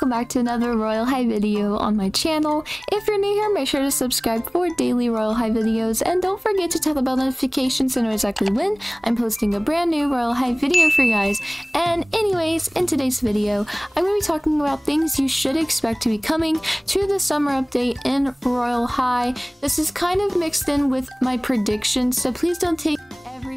welcome back to another Royale High video on my channel. If you're new here, make sure to subscribe for daily Royale High videos and don't forget to tap the bell notifications to know exactly when I'm posting a brand new Royale High video for you guys. And anyways, in today's video, I'm going to be talking about things you should expect to be coming to the summer update in Royale High. This is kind of mixed in with my predictions, so please don't take every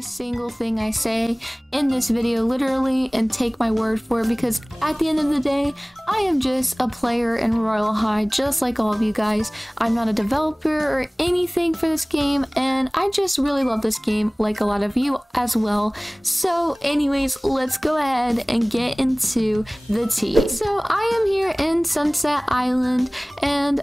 single thing I say in this video literally and take my word for it because at the end of the day, I am just a player in Royale High just like all of you guys. I'm not a developer or anything for this game and I just really love this game like a lot of you as well. So anyways, let's go ahead and get into the tea. So I am here in Sunset Island and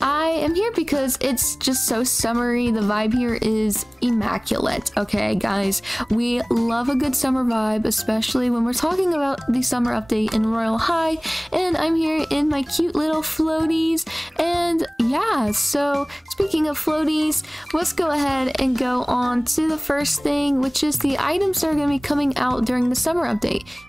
I am here because it's just so summery. The vibe here is immaculate. Okay guys, we love a good summer vibe, especially when we're talking about the summer update in Royale High. And I'm here in my cute little floaties. And yeah, so speaking of floaties, let's go ahead and go on to the first thing, which is the items that are going to be coming out during the summer update.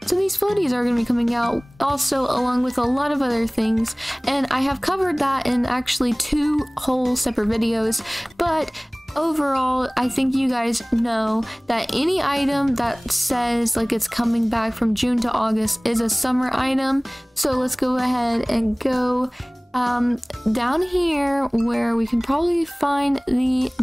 So these floaties are going to be coming out also along with a lot of other things. And I have covered that in actually two whole separate videos. But overall i think you guys know that any item that says like it's coming back from june to august is a summer item. So let's go ahead and go um, down here where we can probably find the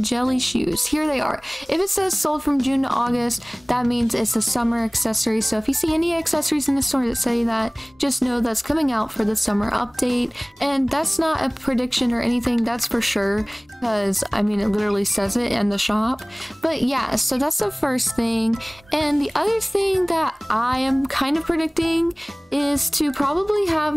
jelly shoes. Here they are. If it says sold from June to August, that means it's a summer accessory. So if you see any accessories in the store that say that, just know that's coming out for the summer update. And that's not a prediction or anything, that's for sure. Because, I mean, it literally says it in the shop. But yeah, so that's the first thing. And the other thing that I am kind of predicting is to probably have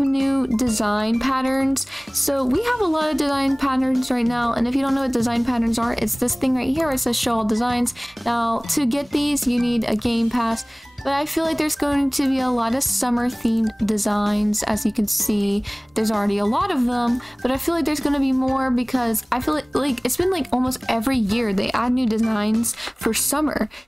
new design patterns so we have a lot of design patterns right now. And if you don't know what design patterns are, it's this thing right here. It says show all designs. Now to get these, you need a game pass. But I feel like there's going to be a lot of summer themed designs. As you can see, there's already a lot of them, but I feel like there's going to be more because I feel like, like it's been like almost every year they add new designs for summer.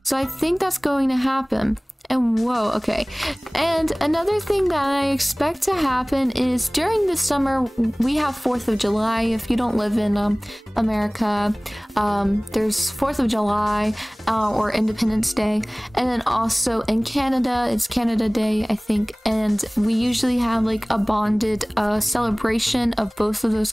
So I think that's going to happen. And whoa, okay. And another thing that I expect to happen is during the summer, we have 4th of July. If you don't live in um, America, um, there's 4th of July uh, or Independence Day. And then also in Canada, it's Canada Day, I think. And we usually have like a bonded uh, celebration of both of those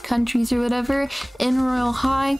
countries or whatever in Royale High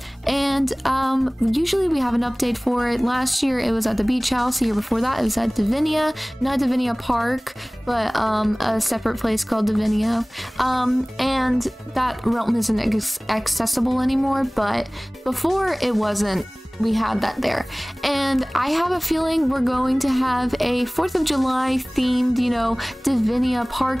and um, usually we have an update for it. Last year it was at the beach house, the year before that it was at Divinia, not Divinia Park, but um, a separate place called Divinia. Um, and that realm isn't accessible anymore, but before it wasn't we had that there. And I have a feeling we're going to have a 4th of July themed, you know, Divinia Park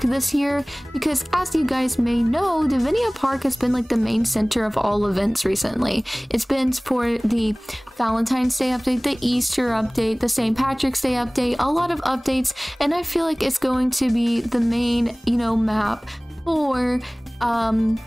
this year because as you guys may know, Divinia Park has been like the main center of all events recently. It's been for the Valentine's Day update, the Easter update, the St. Patrick's Day update, a lot of updates, and I feel like it's going to be the main, you know, map for um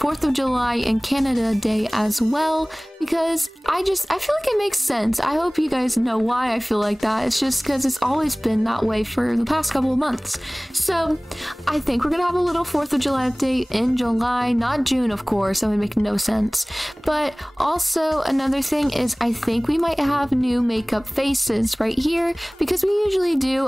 4th of July and Canada Day as well because I just I feel like it makes sense. I hope you guys know why I feel like that. It's just because it's always been that way for the past couple of months. So I think we're gonna have a little 4th of July update in July, not June of course, that would make no sense. But also another thing is I think we might have new makeup faces right here because we usually do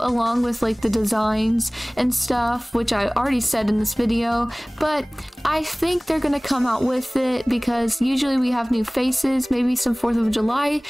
along with like the designs and stuff, which I already said in this video, but I think they're gonna come out with it because usually we have new faces, maybe some 4th of July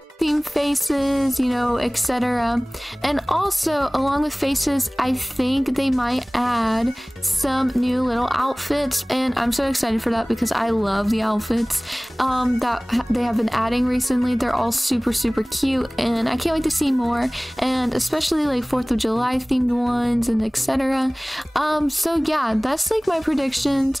theme faces, you know, etc. And also, along with faces, I think they might add some new little outfits, and I'm so excited for that because I love the outfits um, that they have been adding recently. They're all super, super cute, and I can't wait to see more, and especially like 4th of July themed ones and etc. Um, so yeah, that's like my predictions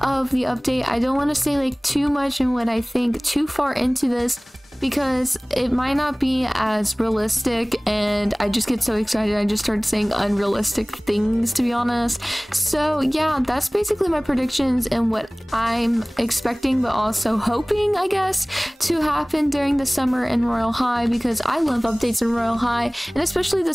of the update. I don't want to say like too much and what I think too far into this because it might not be as realistic and I just get so excited I just start saying unrealistic things to be honest. So yeah, that's basically my predictions and what I'm expecting but also hoping I guess to happen during the summer in Royale High because I love updates in Royale High and especially the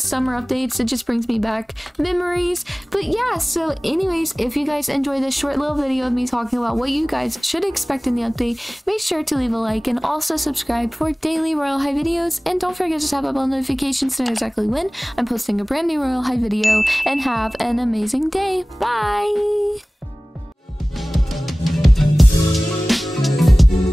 summer updates. It just brings me back memories. But yeah, so anyways, if you guys enjoyed this short little video of me talking about what you guys should expect in the update, make sure to leave a like and also subscribe for daily Royale High videos. And don't forget to tap up on notifications to know exactly when I'm posting a brand new Royale High video. And have an amazing day. Bye!